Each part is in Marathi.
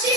अशी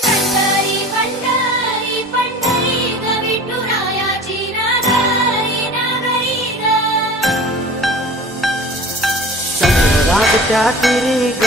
तिरी ग.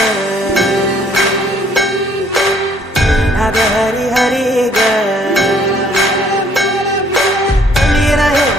हरी हरी ग.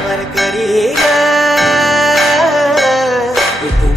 वरकरी ग. इथून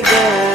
ग.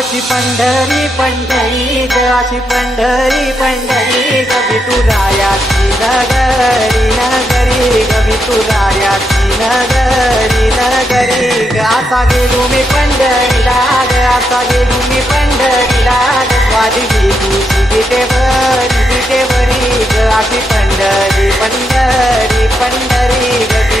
अशी पंढरी पंढरी ग अशी पंढरी पंढरी ग तुरायाची नगरी नगरी ग तुरायाची नगरी नगरी ग. असा गेलो मी पंढरीला ग असा गेलो मी पंढरीला ग. वादी तुझी बिटे भरी बिटे भरी ग अशी पंढरी पंढरी पंढरी ग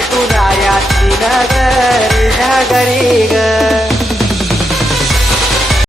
तुरायाची नगरी नगरी ग.